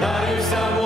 Кидаюся в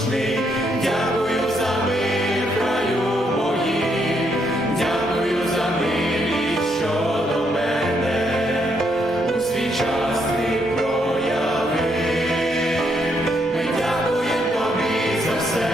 душний, дякую за мир краю мої, дякую за милість, що до мене у свій час ти проявив. Ми за все,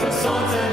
за сонце.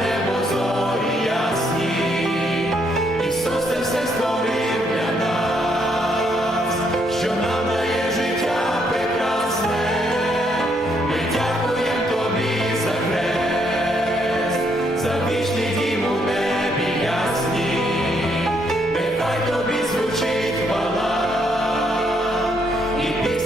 He